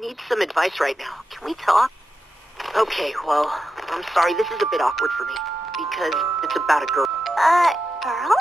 need some advice right now. Can we talk? Okay, well, I'm sorry, this is a bit awkward for me. Because it's about a girl. Uh, girl?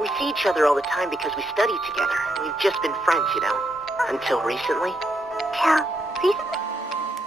We see each other all the time because we study together. We've just been friends, you know. Until recently. Till recently?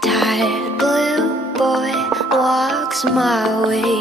Tired blue boy walks my way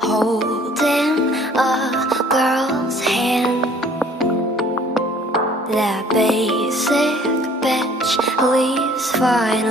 Holding a girl's hand That basic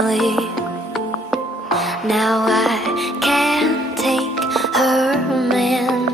finally Now I can't take her man.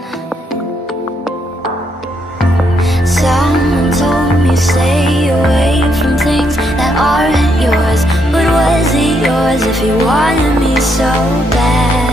Someone told me stay away from things that aren't yours. But was it yours if you wanted me so bad?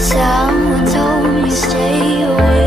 Someone told me stay away